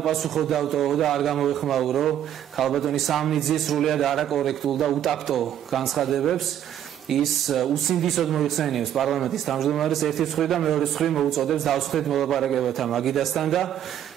უპასუხოდავტო და არ გამოეხმაურო ქალბატონი სამნიძე სრულიად არაკორექტულ და უტაქტო განცხადებებს ის უსინდისოდ მოიხსენიებს პარლამენტის თავმჯდომარეს ერთი ხრი და მეორე ხრი მოუწოდებს დავსხვით მოლაპარაკებათა მაგიდასთან და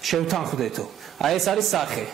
შევთანხმდეთო. აი ეს არის სახე.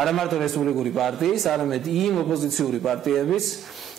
არა მარტო რესპუბლიკური პარტიის, არამედ იმ ოპოზიციური პარტიების,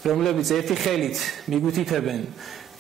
რომლებიც ერთი ხელით მიგვითითებენ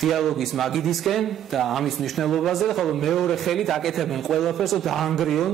დიალოგის მაგიდისკენ და ამის მნიშვნელობაზე, ხოლო მეორე ხელით აკეთებენ ყველაფერს, რომ დაანგრიონ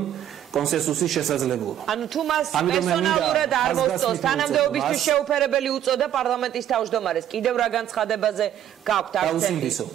კონსენსუსის შესაძლებლობა. ანუ თუ მას პერსონალურად არ მოსწოს, თანამდებობისთვის შეუფერებელი უწოდა პარლამენტის თავმჯდომარეს, კიდევ რა განცხადებაზე გაქვთ აქცენტი? დაუსინდისო.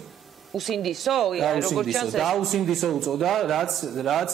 usindisო? როგორ ჩანს ეს? დაუსინდისო უწოდა, რაც რაც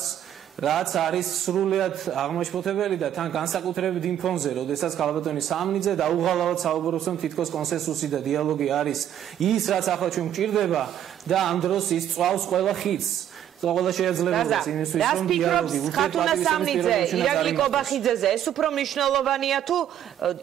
რაც არის სრულიად აღმაშფოთებელი და თან განსაკუთრებით იმ ფონზე, როდესაც კალბატონი სამნიძე და უღალავად საუბრობს, რომ თითქოს კონსენსუსი და დიალოგი არის ის, რაც ახლა ჩვენ გვჭირდება და ამ დროს ის წვავს ყველა ხიდს. ყველა შეიძლება იმისთვის რომ დიალოგი ხათუნა სამნიძე ირაკლი კობახიძეზე? ეს უფრო მნიშვნელოვანია თუ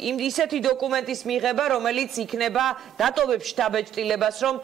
იმ ისეთი დოკუმენტის მიღება რომელიც იქნება დატოვებს შტაბეჭდილებას რომ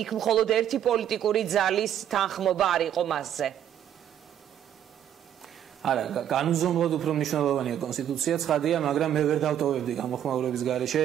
იქ მხოლოდ ერთი პოლიტიკური ძალის თანხმობა არ იყო მასზე არა, განუზომლოდ უფრო მნიშვნელოვანია კონსტიტუცია, ცხადია, მაგრამ მე ვერ დავტოვებდი გამოხმაურების გარეშე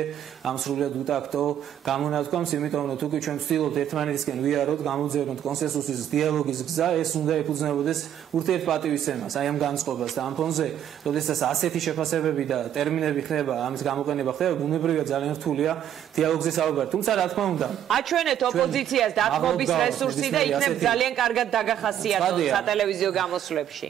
ამ სრულიად უტაქტო გამონათქვამს, იმიტომ რომ თუკი ჩვენ ვცდილობთ ერთმანეთისკენ ვიაროთ, გამოძეროთ კონსენსუსის დიალოგის გზა, ეს უნდა ეფუძნებოდეს ურთიერთპატივისცემას, აი ამ განწყობას და ამ ფონზე, როდესაც ასეთი შეფასებები და ტერმინები ხდება, ამის გამოყენება ხდება, ბუნებრივია ძალიან რთულია დიალოგზე საუბარი. თუმცა რა თქმა უნდა, აჩვენეთ ოპოზიციას დათმობის რესურსი და იქნებ ძალიან კარგად დაგახასიათოს სატელევიზიო გამოსვლებში.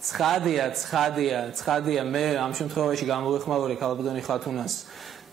ცხადია, ცხადია, ცხადია მე ამ შემთხვევაში გამოვეხმაურე ქალბატონი ხათუნას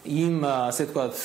იმ ასე ვთქვათ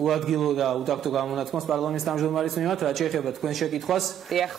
უადგილო და უტაქტო გამონათქმას პარლამენტის თავმჯდომარის მიმართ, რაც შეეხება თქვენ შეკითხვას. დიახ.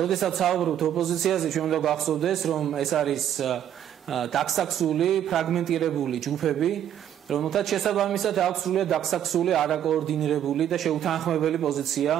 როდესაც საუბრობთ ოპოზიციაზე, ჩვენ უნდა გახსოვდეს, რომ ეს არის დაქსაქსული, ფრაგმენტირებული ჯგუფები, რომელთაც შესაბამისად აქვს სრულიად დაქსაქსული, არაკოორდინირებული და შეუთანხმებელი პოზიცია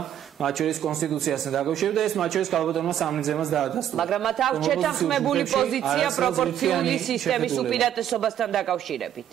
მათ შორის კონსტიტუციასთან დაკავშირებით და ეს მათ შორის კალბატონმა სამნიძემას დაადასტურა. მაგრამ მათ აქვს შეთანხმებული პოზიცია პროპორციული სისტემის უპირატესობასთან დაკავშირებით.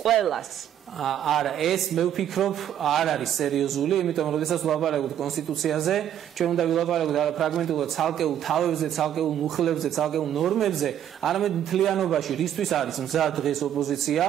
ყველას. არა, ეს მე ვფიქრობ, არ არის სერიოზული, იმიტომ რომ შესაძლოა ვლაპარაკოთ კონსტიტუციაზე, ჩვენ უნდა ვილაპარაკოთ არა ფრაგმენტულად ცალკეულ თავებზე, ცალკეულ მუხლებზე, ცალკეულ ნორმებზე, არამედ მთლიანობაში, რისთვის არის მზა დღეს ოპოზიცია,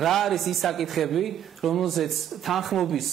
რა არის ის საკითხები, რომელზეც თანხმობის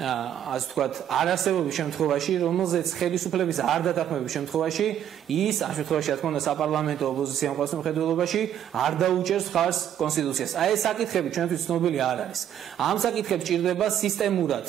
ასე ვთქვათ, არასებობის შემთხვევაში, რომელზეც ხელისუფლების არ დათანხმების შემთხვევაში, ის ამ შემთხვევაში, რა თქმა უნდა, საპარლამენტო ოპოზიციამ ყავს მხედველობაში, არ დაუჭერს ხარს კონსტიტუციას. აი ეს საკითხები ჩვენთვის ცნობილი არ არის. ამ საკითხებს ჭირდება სისტემურად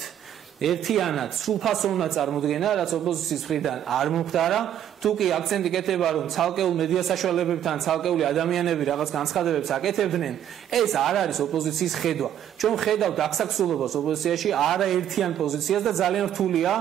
ერთიანად სრულფასოვნად წარმოდგენა, რაც ოპოზიციის მხრიდან არ მომხდარა, თუ კი აქცენტი კეთება, რომ ცალკეულ მედია საშუალებებთან ცალკეული ადამიანები რაღაც განცხადებებს აკეთებდნენ, ეს არ არის ოპოზიციის ხედვა. ჩვენ ხედავთ აქსაქსულობას ოპოზიციაში არაერთიან პოზიციას და ძალიან რთულია,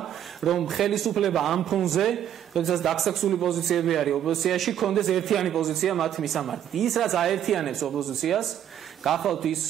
რომ ხელისუფლება ამ ფონზე, როდესაც დაქსაქსული პოზიციები არის ოპოზიციაში, კონდეს ერთიანი პოზიცია მათ მისამართით. ის რაც აერთიანებს ოპოზიციას, გახავთ ის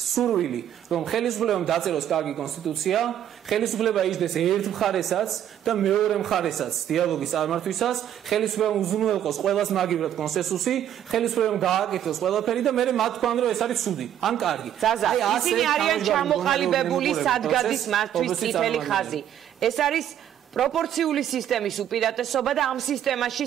სურვილი, რომ ხელისუფლებამ დაწეროს კარგი კონსტიტუცია, ხელისუფლება იჯდეს ერთ მხარესაც და მეორე მხარესაც დიალოგის წარმართვისას, ხელისუფლებამ უზრუნველყოს ყოველას მაგივრად კონსენსუსი, ხელისუფლებამ გააკეთოს ყველაფერი და მე მათ თქვან რომ ეს არის ცუდი, ან კარგი. აი ისინი არიან ჩამოყალიბებული სადგადის მართვის წითელი ხაზი. ეს არის პროპორციული სისტემის უპირატესობა და ამ სისტემაში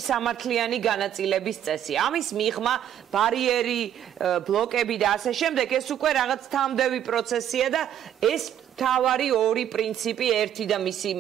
სამართლიანი განაწილების წესი. ამის მიღმა ბარიერი, ბლოკები და ასე შემდეგ ეს უკვე რაღაც თამდევი პროცესია და ეს თავარი ორი პრინციპი, ერთი და მისი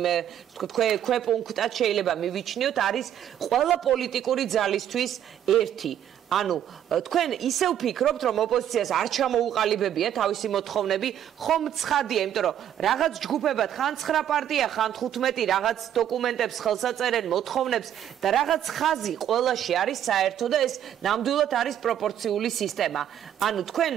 თქვე ქვეპუნქტად შეიძლება მივიჩნიოთ, არის ყველა პოლიტიკური ძალისთვის ერთი. ანუ თქვენ ისევ ფიქრობთ რომ ოპოზიციას არ ჩამოუყალიბებია თავისი მოთხოვნები. ხომ ცხადია იმიტომ რომ რაღაც ჯგუფებად ხან 9 პარტია ხან 15 რაღაც დოკუმენტებს ხელსაწერენ მოთხოვნებს და რაღაც ხაზი ყველაში არის საერთო და ეს ნამდვილად არის პროპორციული სისტემა. ანუ თქვენ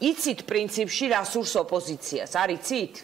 იცით პრინციპში რას ურს ოპოზიციას? არიცით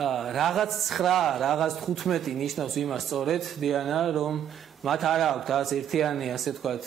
რაღაც 9 რაღაც 15 ნიშნავს იმას სწორედ დიანა რომ მათ არ აქვს დას ერთიანი ასე ვთქვათ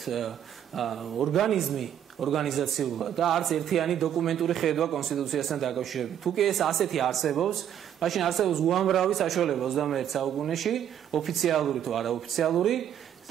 ორგანიზმი ორგანიზაციულად და არც ერთიანი დოკუმენტური ხედვა კონსტიტუციასთან დაკავშირებით. თუ კი ეს ასეთი არსებობს, მაშინ არსებობს უამრავი საშუალება 21 საუკუნეში, ოფიციალური თუ არაოფიციალური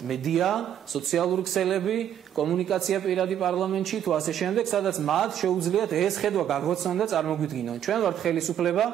მედია, სოციალური ქსელები, კომუნიკაცია პირადი პარლამენტში თუ ასე შემდეგ, სადაც მათ შეუძლიათ ეს ხედვა გაგვაცნონ და წარმოგვიდგინონ. ჩვენ ვართ ხელისუფლება,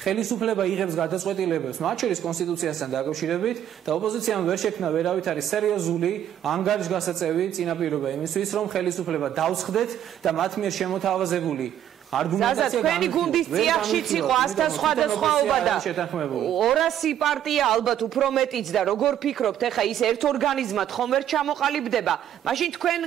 ხელისუფლება იღებს გადაწყვეტილებებს, მათ შორის კონსტიტუციასთან დაკავშირებით და ოპოზიციამ ვერ შექმნა ვერავითარი სერიოზული ანგარიშგასაწევი წინაპირობა იმისთვის, რომ ხელისუფლება დაუსხდეთ და მათ მიერ შემოთავაზებული არგუმენტაცია თქვენი გუნდის წიაღშიც იყო 100 სხვადასხვაობა და 200 პარტია ალბათ უფრო მეტიც და როგორ ფიქრობთ ეხა ის ერთ ორგანიზმად ხომ ვერ ჩამოყალიბდება? მაშინ თქვენ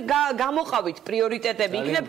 გამოყავით პრიორიტეტები. იქნებ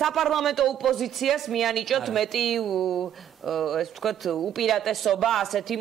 საპარლამენტო ოპოზიციას მიანიჭოთ მეტი ეს ვთქვათ უპირატესობა ასეთი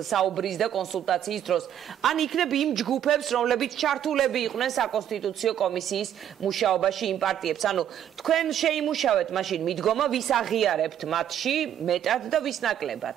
საუბრის და კონსულტაციის დროს. ან იქნებ იმ ჯგუფებს, რომლებიც ჩართულები იყვნენ საკონსტიტუციო კომისიის მუშაობაში იმ პარტიებს. ანუ თქვენ შეიმუშავეთ მაშინ მიდგომა, ვის აღიარებთ მათში მეტად და ვის ნაკლებად.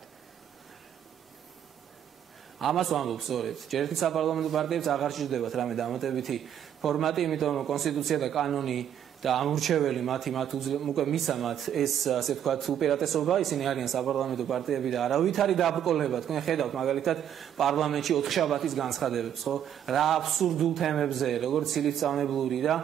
ამას ვამბობ სწორედ. ჯერ ერთი საპარლამენტო პარტიებს აღარ შეждდებათ რამე დამატებითი ფორმატი, იმიტომ რომ კონსტიტუცია და კანონი და ამურჩეველი მათი მათ უკვე მისამათ ეს ასე ვთქვათ უპირატესობა ისინი არიან საპარლამენტო პარტიები და არავითარი დაბრკოლება. თქვენ ხედავთ მაგალითად პარლამენტში 4 შაბათის განცხადებებს ხო? რა აბსურდულ თემებზე როგორც სილიცავნებლური და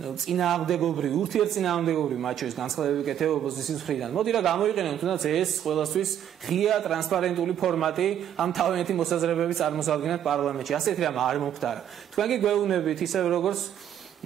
წინააღმდეგობრივი ურთიერთწინააღმდეგობრივი მათ შორის განცხადებები კეთება ოპოზიციის მხრიდან. მოდი რა გამოიყენოთ თუნდაც ეს ყოველასთვის ღია ტრანსპარენტული ფორმატი ამ თავიანთი მოსაზრებების წარმოსადგენად პარლამენტში. ასეთი რამ არ მომხდარა თქვენ კი გვეუბნებით ისევ როგორც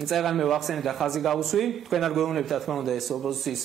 წერან მე ვახსენე და ხაზი გავუსვი თქვენ არ გვეუბნებით რა თქმა უნდა ეს ოპოზიციის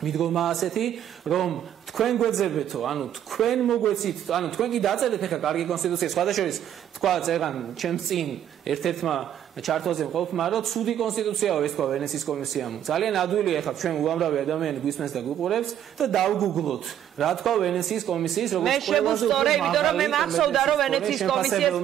მიდგომა ასეთი რომ თქვენ გვეძებეთო ანუ თქვენ მოგვეცით ანუ თქვენ კი დაწერეთ ახლა კარგი კონსტიტუცია. სხვადასხვის თქვა წერან ჩემს წინ ერთ-ერთმა ჩარტოზე მყოფმა რომ ცუდი კონსტიტუციაო ეს თქვა ვენეციის კომისიამ. ძალიან ადვილია ახლა ჩვენ უამრავი ადამიანი გვისმენს და გვიყურებს და დავგუგლოთ რა თქვა ვენეციის კომისიის როგორც ყველა მე შეგუსწორე იმიტომ რომ მე მახსოვდა რომ ვენეციის კომისიას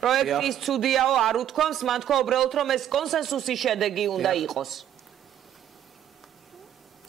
პროექტის ცუდიაო არ უთქვამს, მან თქვა უბრალოდ რომ ეს კონსენსუსის შედეგი უნდა იყოს.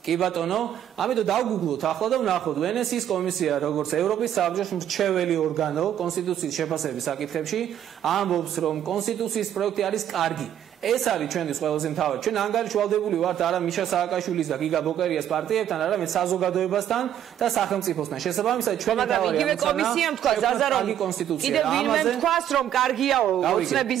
კი ბატონო, ამიტომ დავგუგლოთ ახლა და ვნახოთ ვენესიის კომისია, როგორც ევროპის საბჭოს მრჩეველი ორგანო კონსტიტუციის შეფასების საკითხებში, ამბობს რომ კონსტიტუციის პროექტი არის კარგი. ეს არის ჩვენი ყველაზე მთავარი. ჩვენ ანგარიშვალდებული ვართ არა მიშა სააკაშვილის და გიგა ბოკერიას პარტიებთან, არამედ საზოგადოებასთან და სახელმწიფოსთან. შესაბამისად ჩვენ მაგრამ იგივე კომისიამ თქვა ზაზაროვი კონსტიტუცია. კიდევ ვინმე თქვას რომ კარგიაო, ოცნების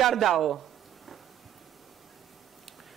გარდაო.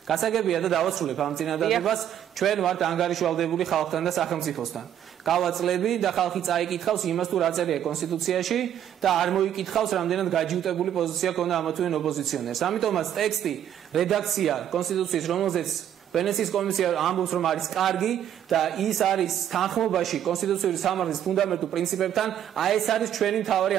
გასაგებია და დავასრულებ ამ წინადადებას. ჩვენ ვართ ანგარიშვალდებული ხალხთან და სახელმწიფოსთან. გავაწლები და ხალხი წაიკითხავს იმას თუ რა წერია კონსტიტუციაში და არ მოიკითხავს რამდენად გაჯიუტებული პოზიცია ქონდა ამათუენ ოპოზიციონერს. ამიტომაც ტექსტი, რედაქცია კონსტიტუციის რომელზეც ვენეციის კომისია ამბობს რომ არის კარგი და ის არის თანხმობაში კონსტიტუციური სამართლის ფუნდამენტურ პრინციპებთან, აი ეს არის ჩვენი მთავარი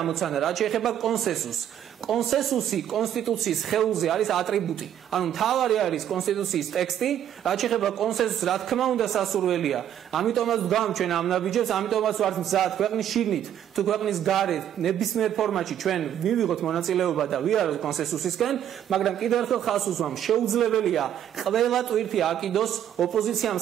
ამოცანა, რაც შეეხება კონსენსუსს. კონსენსუსი კონსტიტუციის ხელზე არის ატრიბუტი. ანუ მთავარი არის კონსტიტუციის ტექსტი, რაც შეეხება კონსენსუსს, რა თქმა უნდა სასურველია. ამიტომაც ვგამ ჩვენ ამ ნაბიჯებს, ამიტომაც ვართ მზად ქვეყნის შიგნით, თუ ქვეყნის გარეთ ნებისმიერ ფორმატში ჩვენ მივიღოთ მონაწილეობა და ვიაროთ კონსენსუსისკენ, მაგრამ კიდევ ერთხელ ხას უსვამ, შეუძლებელია ყველა ტვირთი აკიდოს ოპოზიციამ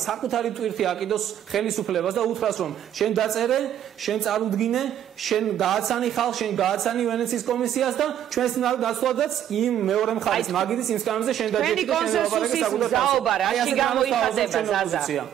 საკუთარი ტვირთი აკიდოს ხელისუფლებას და უთხრას რომ შენ დაწერე, შენ წარუდგინე, შენ გააცანი ხალხს, შენ გააცანი ვენეციის კომისიას და ჩვენს ნაცვლადაც იმ მეორე მხარის მაგიდის იმ სკამებზე შენ დაჯერე შენ ლაპარაკი საკუთარ საუბარ რაში გამოიხატება ზაზა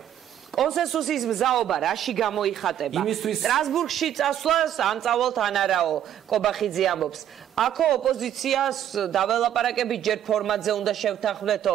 კონსენსუსის მზაობა რაში გამოიხატება? სტრასბურგში წასვლას ან წავალთ ან არაო კობახიძე ამბობს. აქო ოპოზიციას დაველაპარაკები ჯერ ფორმატზე უნდა შევთანხმდეთო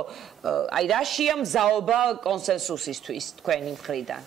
აი რაშია მზაობა კონსენსუსისთვის თქვენი მხრიდან?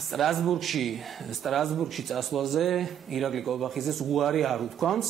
სტრასბურგში სტრასბურგში წასვლაზე ირაკლი კობახიძეს უარი არ უთქვამს.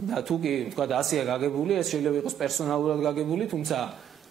და თუ კი თქვა ასია გაგებული ეს შეიძლება იყოს პერსონალურად გაგებული თუმცა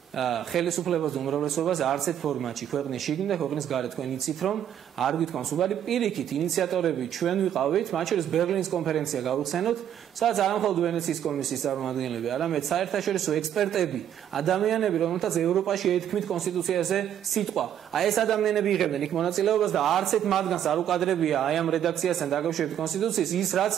ხელისუფლებას უმრავლესობას არც ერთ ფორმატში ქვეყნის შიგნით და ქვეყნის გარეთ თქვენ იცით რომ არ გითქვამს უბრალოდ პირიქით ინიციატორები ჩვენ ვიყავით მათ შორის ბერლინის კონფერენცია გავუხსენოთ სადაც არ მხოლოდ ვენეციის კომისიის წარმომადგენლები არამედ საერთაშორისო ექსპერტები ადამიანები რომელთაც ევროპაში ეთქმით კონსტიტუციაზე სიტყვა. აი ეს ადამიანები იღებდნენ იქ მონაწილეობას და არც ერთ მათგანს არ უკადრებია აი ამ რედაქციასთან დაკავშირებით კონსტიტუციის ის რაც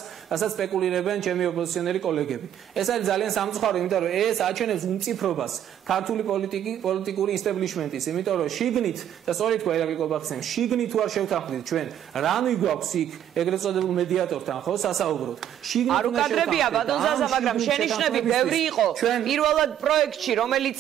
რასაც სპეკულირებენ ჩემი ოპოზიციონერი კოლეგები. ეს არის ძალიან სამწუხარო იმიტომ რომ ეს აჩვენებს უმწიფრობას ქართული ქართული პოლიტიკი პოლიტიკური ინსტაბლიშმენტის, იმიტომ რომ შიგნით და სწორედ თქვა ერაკლი კობახცემ, შიგნით ვარ შევთანხმდით ჩვენ, რა მიგვაქვს იქ ეგრეთ წოდებულ მედიატორთან, ხო, სასაუბროთ. შიგნით არ უკადრებია ბატონზაზა, მაგრამ შენიშნები ბევრი იყო. პირველად პროექტში, რომელიც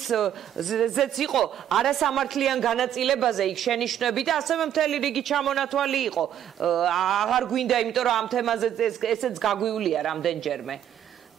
ზეც იყო არასამართლიან განაწილებაზე იქ შენიშნები და ასევე მთელი რიგი ჩამონათვალი იყო. აღარ გვინდა, იმიტომ რომ ამ თემაზე ესეც გაგვიულია რამდენჯერმე.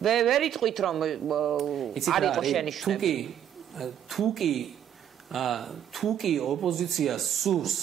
ვერ იტყვით რომ არ იყო შენიშვნები. თუკი თუკი თუკი ოპოზიცია სურს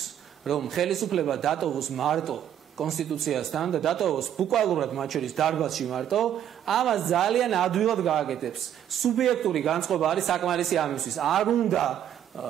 რომ ხელისუფლება დატოვოს მარტო კონსტიტუციასთან და დატოვოს ბუკვალურად მათ შორის დარბაზში მარტო, ამას ძალიან ადვილად გააკეთებს. სუბიექტური განწყობა არის საკმარისი ამისთვის. არ უნდა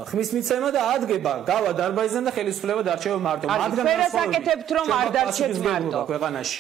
ხმის მიცემა და ადგება გავა დარბაზიდან და ხელისუფლება დარჩება მარტო. მაგრამ ეს საკეთებთ რომ არ დარჩეთ მარტო ქვეყანაში.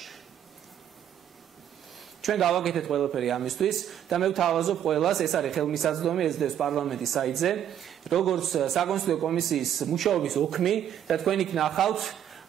ჩვენ გავაკეთეთ ყველაფერი ამისთვის და მე ვთავაზობ ყველას, ეს არის ხელმისაწვდომი SDS პარლამენტის საიტზე, როგორც საკონსტიტუციო კომისიის მუშაობის ოქმი და თქვენ იქ ნახავთ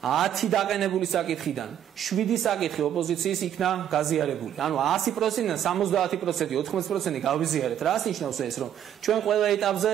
10 დაყენებული საკითხიდან 7 საკითხი ოპოზიციის იქნა გაზიარებული. ანუ 100%-დან 70%, 80% გავიზიარეთ. რას ნიშნავს ეს, რომ ჩვენ ყველა ეტაპზე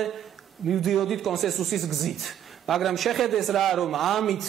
მივდიოდით კონსენსუსის გზით. მაგრამ შეხედეს რა, რომ ამით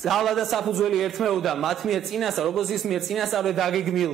ძალა და საფუძველი ერთმეოდა მათ მიერ წინასწარ ოპოზიციის მიერ წინასწარ დაგეგმილ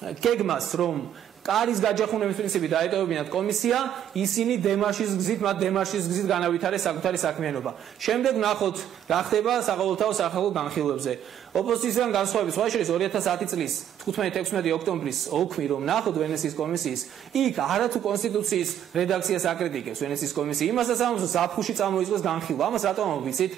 გეგმას, რომ კარის გაჯახუნების პრინციპი დაეტოვებინათ კომისია, ისინი დემარშის გზით, მათ დემარშის გზით განავითარეს საკუთარი საქმიანობა. შემდეგ ნახოთ, რა ხდება საყოველთაო სახალხო განხილვებზე. ოპოზიციიდან განსხვავებით, სხვა შეიძლება 2010 წლის 15-16 ოქტომბრის ოქმი რომ ნახოთ ვენეციის კომისიის, იქ არათუ კონსტიტუციის რედაქციას აკრიტიკებს ვენეციის კომისია. იმასაც ამბობს, რომ საფუში წამოიწყოს განხილვა. ამას რატომ ამბობთ?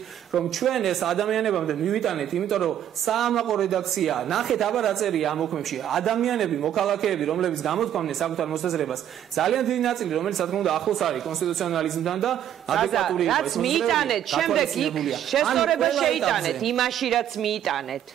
რომ ჩვენ ეს ადამიანებამდე მივიტანეთ, იმიტომ რომ საამაყო რედაქცია, ნახეთ აბა რა წერია ამ ოქმებში. ადამიანები, მოქალაქეები, რომლებიც გამოთქვამდნენ საკუთარ მოსაზრებას, ძალიან დიდი ნაწილი, რომელიც რა თქმა უნდა ახლოს არის კონსტიტუციონალიზმთან და ადეკვატური იყო. რაც მიიტანეთ, შემდეგ იქ შესწორება შეიტანეთ იმაში, რაც მიიტანეთ. ვიტანეთ?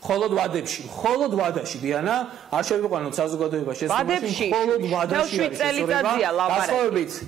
холод ვადებში, холод ვადაში, დიანა, არ შევიყვანოთ საზოგადოება შესაძლებელი, холод ვადაში არის წელიწადია ლაპარაკი.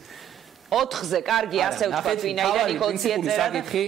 4-ზე, კარგი, ასე ვთქვათ, ვინაიდან იქოციეთ საკითხი.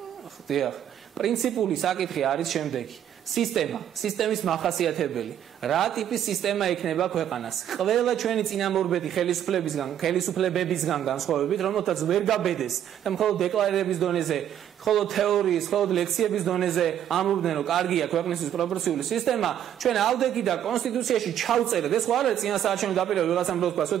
ხდია. პრინციპული საკითხი არის შემდეგი. სისტემა, სისტემის מחასიათებელი. რა ტიპის სისტემა ექნება ქვეყანას? ყველა ჩვენი წინამორბედი ხელისუფლებისგან, ხელისუფლებებისგან განსხვავებით, რომელთაც ვერ გაბედეს და მხოლოდ დეკლარირების დონეზე, მხოლოდ თეორიის, მხოლოდ ლექციების დონეზე ამობდნენ, რომ კარგია ქვეყნისთვის პროპორციული სისტემა, ჩვენ ავდეგი და კონსტიტუციაში ჩავწერეთ. ეს ხო არა წინასაარჩევნო დაპირება ვიღაცამ რო თქვა, რომ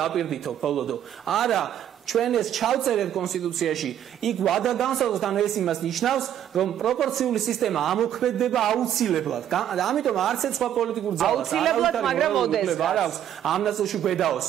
დაპირდითო მხოლოდო. არა, ჩვენ ეს ჩავწერეთ კონსტიტუციაში, იქ ვადა განსაზღვრეთ, ანუ ეს იმას ნიშნავს, რომ პროპორციული სისტემა ამოქმედება აუცილებლად. ამიტომ არც ეს სხვა პოლიტიკურ ძალას აუცილებლად, მაგრამ ოდესღაც არ აქვს ამ ნაწილში გვედაოს.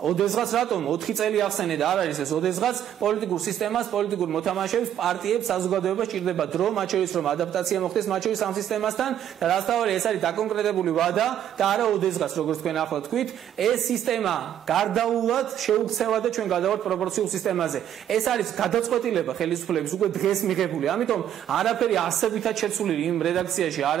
ოდესღაც რატომ? 4 წელი ახსენეთ არ არის ეს. ოდესღაც პოლიტიკურ სისტემას პოლიტიკურ მოთამაშეებს პარტიებს საზოგადოება ჭირდება. დრო მათ შორის რომ ადაპტაცია მოხდეს მათ შორის ამ სისტემასთან. და რასთავარი ეს არის დაკონკრეტებული ვადა და არა ოდესღაც როგორც თქვენ ახლა თქვით ეს სისტემა გარდაულად შეუქცევა და ჩვენ გადავართ პროპორციულ სისტემაზე. ეს არის გადაწყვეტილება ხელისუფლების უკვე დღეს მიღებული. ამიტომ არაფერი ასებითად შეცვლილი იმ რედაქციაში არ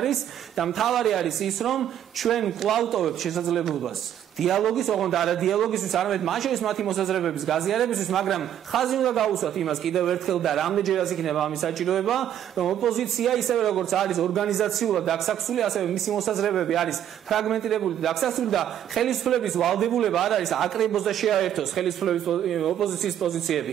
არის და მთავარი არის ის რომ ჩვენ კლავტოვებთ შესაძლებლობას დიალოგის, ოღონდ არა დიალოგისთვის, არამედ მაშინ მათი მოსაზრებების გაზიარებისთვის, მაგრამ ხაზი უნდა გაუსვათ იმას კიდევ ერთხელ და რამდენჯერაც იქნება ამის საჭიროება, რომ ოპოზიცია ისევე როგორც არის ორგანიზაციულად დაკსაქსული, ასევე მისი მოსაზრებები არის ფრაგმენტირებული და დაკსაქსული და ხელისუფლების ვალდებულება არ არის აკრებოს და შეაერთოს ხელისუფლების ოპოზიციის პოზიციები.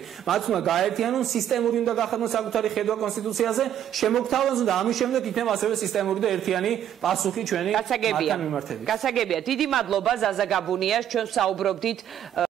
მათ უნდა გაერთიანონ სისტემური უნდა გახადოს საკუთარი ხედვა კონსტიტუციაზე, შემოგთავაზონ და ამის შემდეგ იქნება ასევე სისტემური და ერთიანი პასუხი ჩვენი მართლმიმართების. გასაგებია. დიდი მადლობა ზაზა გაბუნიას ჩვენ საუბრობდით